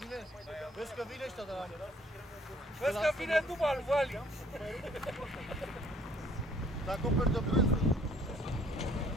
Cosmine, vezi că vine ăștia de la Vezi că vine după al Vali. Dacă acoperi de brânză.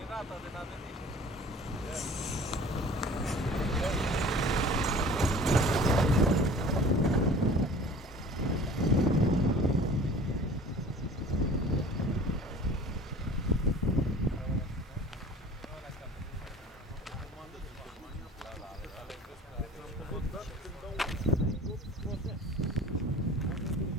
E data de n-a venit.